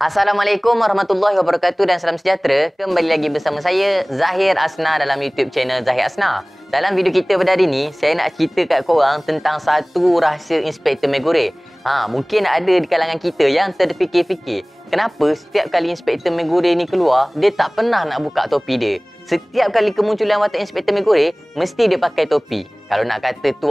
Assalamualaikum warahmatullahi wabarakatuh dan salam sejahtera. Kembali lagi bersama saya Zahir Asna dalam YouTube channel Zahir Asna. Dalam video kita pada hari ini, saya nak cerita kat korang tentang satu rahsia Inspektor Megure. Ha, mungkin ada di kalangan kita yang terfikir-fikir, kenapa setiap kali Inspektor Megure ni keluar, dia tak pernah nak buka topi dia. Setiap kali kemunculan watak Inspektor Megure, mesti dia pakai topi. Kalau nak kata tu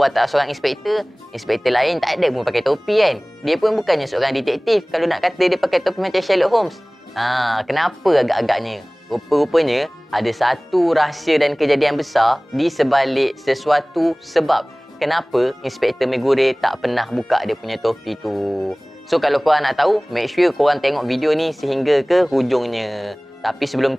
watak seorang inspektor, inspektor lain tak ada pun pakai topi kan. Dia pun bukannya seorang detektif kalau nak kata dia pakai topi macam Sherlock Holmes. Ha, kenapa agak-agaknya? Rupa-rupanya ada satu rahsia dan kejadian besar di sebalik sesuatu sebab kenapa Inspektor Megure tak pernah buka dia punya topi tu. So kalau korang nak tahu, make sure korang tengok video ni sehingga ke hujungnya. Tapi sebelum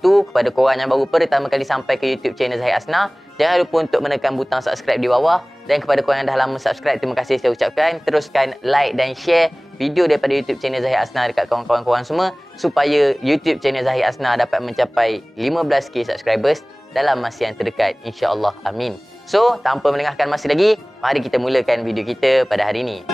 tu, kepada korang yang baru pertama kali sampai ke YouTube channel Zahid Asna, jangan lupa untuk menekan butang subscribe di bawah. Dan kepada korang yang dah lama subscribe, terima kasih saya ucapkan. Teruskan like dan share video daripada YouTube channel Zahid Asna dekat kawan-kawan korang semua supaya YouTube channel Zahid Asna dapat mencapai 15k subscribers dalam masa yang terdekat. InsyaAllah. Amin. So, tanpa melengahkan masa lagi, mari kita mulakan video kita pada hari ini.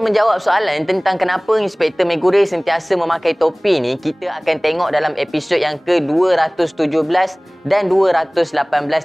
Untuk menjawab soalan tentang kenapa Inspektor Megure sentiasa memakai topi ni, kita akan tengok dalam episod yang ke-217 dan 218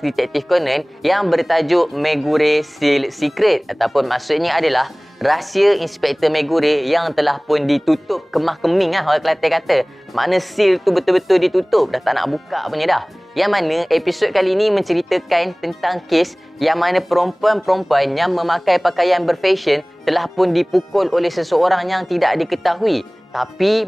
Detektif Conan yang bertajuk Megure Seal Secret ataupun maksudnya adalah rahsia Inspektor Megure yang telah pun ditutup kemah-keming lah orang Kelantan kata. Makna seal tu betul-betul ditutup, dah tak nak buka punya dah. Yang mana episod kali ini menceritakan tentang kes yang mana perempuan-perempuan yang memakai pakaian berfashion telah pun dipukul oleh seseorang yang tidak diketahui tapi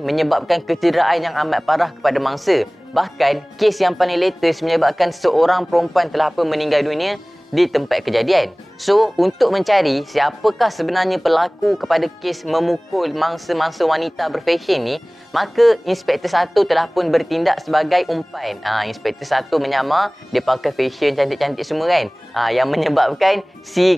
menyebabkan kecederaan yang amat parah kepada mangsa. Bahkan, kes yang paling latest menyebabkan seorang perempuan telah pun meninggal dunia di tempat kejadian. So, untuk mencari siapakah sebenarnya pelaku kepada kes memukul mangsa-mangsa wanita berfashion ni, maka Inspektor Satu telah pun bertindak sebagai umpan. Ha, Inspektor Satu menyamar, dia pakai fashion cantik-cantik semua kan. Ha, yang menyebabkan si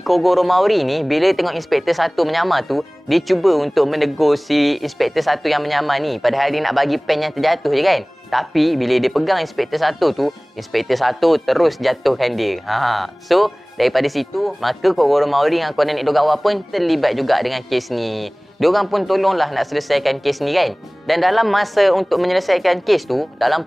Kogoro Maori ni, bila tengok Inspektor Satu menyamar tu, dia cuba untuk menegur si Inspektor Satu yang menyamar ni. Padahal dia nak bagi pen yang terjatuh je kan. Tapi bila dia pegang inspektor satu tu, inspektor satu terus jatuhkan dia. Ha. So, daripada situ, maka Kogoro Maori dengan Conan Edogawa pun terlibat juga dengan kes ni. Diorang pun tolonglah nak selesaikan kes ni kan. Dan dalam masa untuk menyelesaikan kes tu, dalam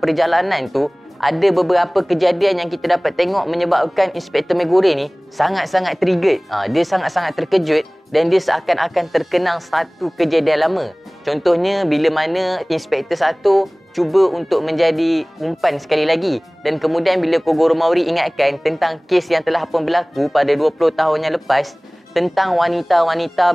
perjalanan tu, ada beberapa kejadian yang kita dapat tengok menyebabkan Inspektor Megure ni sangat-sangat triggered. Ha, dia sangat-sangat terkejut dan dia seakan-akan terkenang satu kejadian lama. Contohnya bila mana Inspektor satu cuba untuk menjadi umpan sekali lagi dan kemudian bila Kogoro Maori ingatkan tentang kes yang telah pun berlaku pada 20 tahun yang lepas tentang wanita-wanita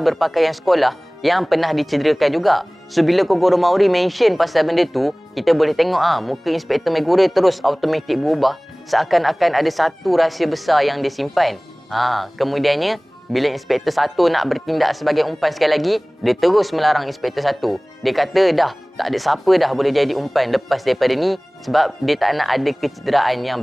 berpakaian sekolah yang pernah dicederakan juga. So bila Kogoro Maori mention pasal benda tu, kita boleh tengok ah muka Inspektor Megure terus automatik berubah seakan-akan ada satu rahsia besar yang dia simpan. Ha, kemudiannya bila inspektor satu nak bertindak sebagai umpan sekali lagi, dia terus melarang inspektor satu. Dia kata dah tak ada siapa dah boleh jadi umpan lepas daripada ni sebab dia tak nak ada kecederaan yang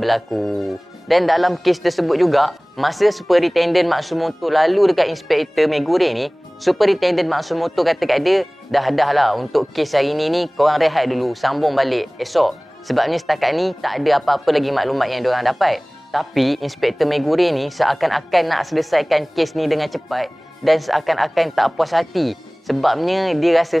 berlaku. Dan dalam kes tersebut juga, masa Superintendent Matsumoto lalu dekat Inspektor Megure ni, Superintendent Matsumoto kata kat dia, dah dah lah untuk kes hari ni ni, korang rehat dulu, sambung balik esok. Sebabnya setakat ni tak ada apa-apa lagi maklumat yang diorang dapat. Tapi Inspektor Megure ni seakan-akan nak selesaikan kes ni dengan cepat dan seakan-akan tak puas hati sebabnya dia rasa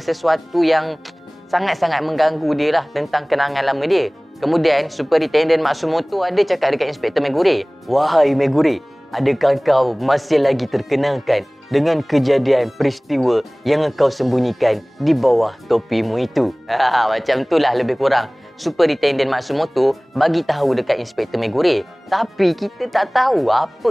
sesuatu yang sangat-sangat mengganggu dia lah tentang kenangan lama dia. Kemudian Superintendent Matsumoto ada cakap dekat Inspektor Megure, "Wahai Megure, adakah kau masih lagi terkenangkan dengan kejadian peristiwa yang kau sembunyikan di bawah topimu itu?" Ha, macam itulah lebih kurang. Superintendent Matsumoto bagi tahu dekat Inspektor Megure. Tapi kita tak tahu apa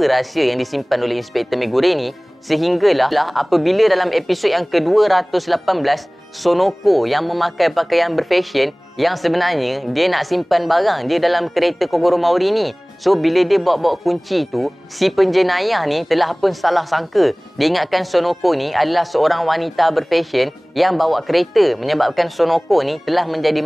rahsia yang disimpan oleh Inspektor Megure ni sehinggalah lah apabila dalam episod yang ke-218 Sonoko yang memakai pakaian berfashion yang sebenarnya dia nak simpan barang dia dalam kereta Kogoro Maori ni. So bila dia bawa-bawa kunci tu, si penjenayah ni telah pun salah sangka. Dia ingatkan Sonoko ni adalah seorang wanita berfashion yang bawa kereta menyebabkan Sonoko ni telah menjadi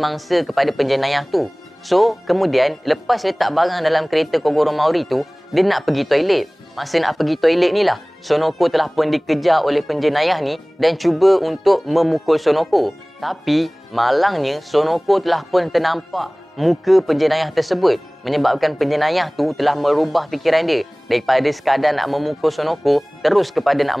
mangsa kepada penjenayah tu. So kemudian lepas letak barang dalam kereta Kogoro Maori tu, dia nak pergi toilet. Masa nak pergi toilet ni lah, Sonoko telah pun dikejar oleh penjenayah ni dan cuba untuk memukul Sonoko. Tapi malangnya Sonoko telah pun ternampak muka penjenayah tersebut menyebabkan penjenayah tu telah merubah fikiran dia daripada sekadar nak memukul Sonoko terus kepada nak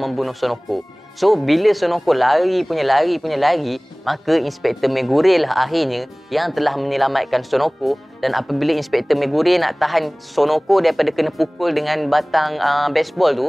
membunuh Sonoko. So bila Sonoko lari punya lari punya lari maka Inspektor Megure lah akhirnya yang telah menyelamatkan Sonoko dan apabila Inspektor Megure nak tahan Sonoko daripada kena pukul dengan batang uh, baseball tu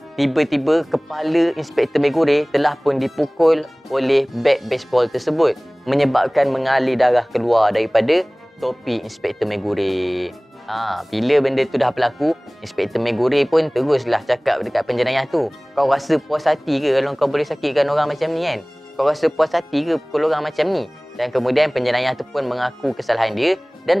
tiba-tiba kepala Inspektor Megure telah pun dipukul oleh bat baseball tersebut menyebabkan mengalir darah keluar daripada topi Inspektor Megure. Ha, bila benda tu dah berlaku, Inspektor Megure pun teruslah cakap dekat penjenayah tu. Kau rasa puas hati ke kalau kau boleh sakitkan orang macam ni kan? Kau rasa puas hati ke pukul orang macam ni? Dan kemudian penjenayah tu pun mengaku kesalahan dia dan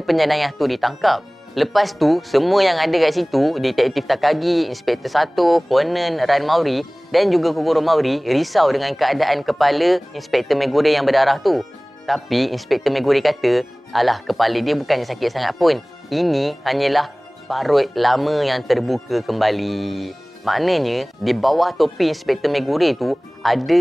penjenayah tu ditangkap. Lepas tu, semua yang ada kat situ, Detektif Takagi, Inspektor Sato, Conan, Ran Mauri dan juga Kogoro Mauri risau dengan keadaan kepala Inspektor Megure yang berdarah tu. Tapi Inspektor Megure kata, alah kepala dia bukannya sakit sangat pun. Ini hanyalah parut lama yang terbuka kembali. Maknanya, di bawah topi Inspektor Megure tu ada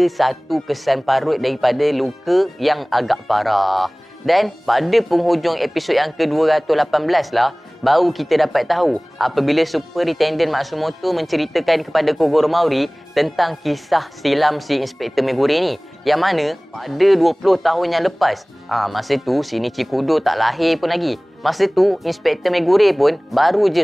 satu kesan parut daripada luka yang agak parah. Dan pada penghujung episod yang ke-218 lah, baru kita dapat tahu apabila Superintendent Matsumoto menceritakan kepada Kogoro Mauri tentang kisah silam si Inspektor Megure ni. Yang mana pada 20 tahun yang lepas, ha, masa tu si Nichikudo tak lahir pun lagi. Masa tu Inspektor Megure pun baru je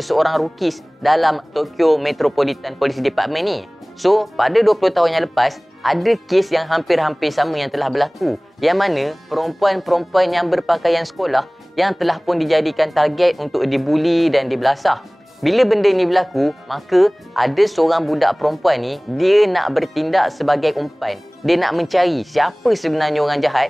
seorang rukis dalam Tokyo Metropolitan Police Department ni. So, pada 20 tahun yang lepas, ada kes yang hampir-hampir sama yang telah berlaku yang mana perempuan-perempuan yang berpakaian sekolah yang telah pun dijadikan target untuk dibuli dan dibelasah. Bila benda ni berlaku, maka ada seorang budak perempuan ni, dia nak bertindak sebagai umpan. Dia nak mencari siapa sebenarnya orang jahat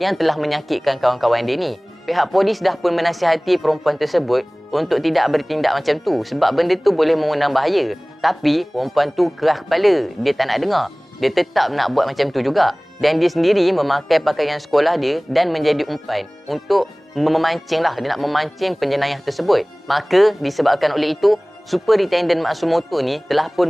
yang telah menyakitkan kawan-kawan dia ni. Pihak polis dah pun menasihati perempuan tersebut untuk tidak bertindak macam tu sebab benda tu boleh mengundang bahaya. Tapi perempuan tu keras kepala, dia tak nak dengar dia tetap nak buat macam tu juga. Dan dia sendiri memakai pakaian sekolah dia dan menjadi umpan untuk memancing lah. Dia nak memancing penjenayah tersebut. Maka disebabkan oleh itu, Superintendent Matsumoto ni telah pun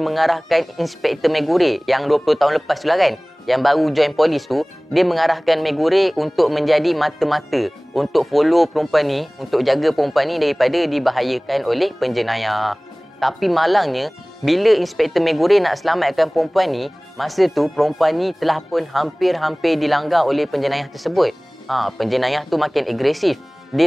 mengarahkan Inspektor Megure yang 20 tahun lepas tu lah kan. Yang baru join polis tu, dia mengarahkan Megure untuk menjadi mata-mata. Untuk follow perempuan ni, untuk jaga perempuan ni daripada dibahayakan oleh penjenayah. Tapi malangnya, bila Inspektor Megure nak selamatkan perempuan ni, masa tu perempuan ni telah pun hampir-hampir dilanggar oleh penjenayah tersebut. Ha, penjenayah tu makin agresif. Dia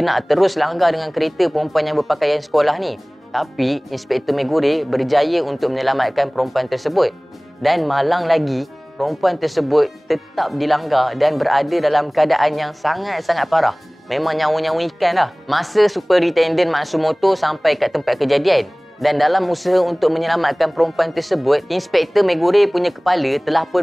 nak terus langgar dengan kereta perempuan yang berpakaian sekolah ni. Tapi Inspektor Megure berjaya untuk menyelamatkan perempuan tersebut. Dan malang lagi, perempuan tersebut tetap dilanggar dan berada dalam keadaan yang sangat-sangat parah. Memang nyawa-nyawa ikan lah. Masa Superintendent Matsumoto sampai kat tempat kejadian, dan dalam usaha untuk menyelamatkan perempuan tersebut, Inspektor Megure punya kepala telah pun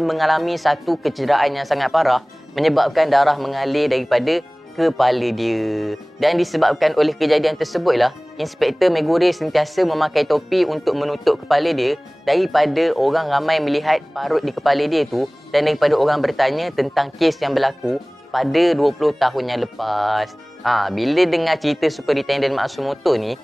mengalami satu kecederaan yang sangat parah menyebabkan darah mengalir daripada kepala dia. Dan disebabkan oleh kejadian tersebutlah, Inspektor Megure sentiasa memakai topi untuk menutup kepala dia daripada orang ramai melihat parut di kepala dia tu dan daripada orang bertanya tentang kes yang berlaku pada 20 tahun yang lepas. Ha, bila dengar cerita Superintendent Matsumoto ni,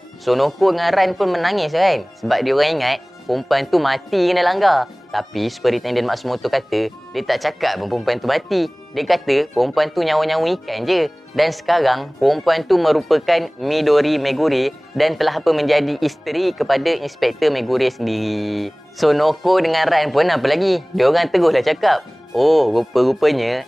Sonoko dengan Ran pun menangis kan? Sebab dia orang ingat perempuan tu mati kena langgar. Tapi Superintendent Matsumoto kata, dia tak cakap pun perempuan tu mati. Dia kata perempuan tu nyawa-nyawa ikan je. Dan sekarang perempuan tu merupakan Midori Megure dan telah apa menjadi isteri kepada Inspektor Megure sendiri. Sonoko dengan Ran pun apa lagi? Dia orang teruslah cakap, Oh, rupa-rupanya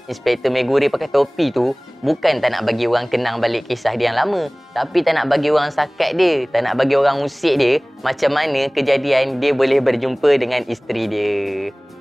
Inspektor Megure pakai topi tu bukan tak nak bagi orang kenang balik kisah dia yang lama. Tapi tak nak bagi orang sakat dia, tak nak bagi orang usik dia macam mana kejadian dia boleh berjumpa dengan isteri dia.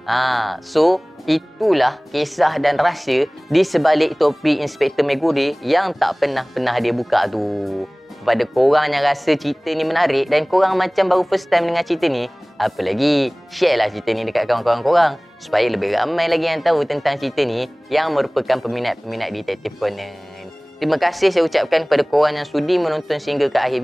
Ha, so itulah kisah dan rahsia di sebalik topi Inspektor Megure yang tak pernah-pernah dia buka tu. Kepada korang yang rasa cerita ni menarik dan korang macam baru first time dengar cerita ni, apa lagi? Share lah cerita ni dekat kawan-kawan korang supaya lebih ramai lagi yang tahu tentang cerita ni yang merupakan peminat-peminat Detektif Conan. Terima kasih saya ucapkan kepada korang yang sudi menonton sehingga ke akhir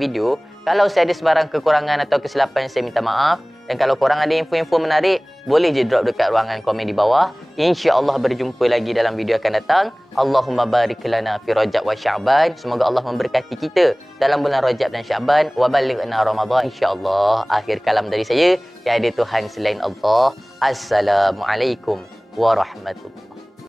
video. Kalau saya ada sebarang kekurangan atau kesilapan, saya minta maaf. Dan kalau korang ada info-info menarik, boleh je drop dekat ruangan komen di bawah. InsyaAllah berjumpa lagi dalam video akan datang. Allahumma barik lana fi rajab wa sya'ban. Semoga Allah memberkati kita dalam bulan rajab dan sya'ban. Wa balighna ramadhan insyaAllah. Akhir kalam dari saya. Tiada Tuhan selain Allah. Assalamualaikum warahmatullahi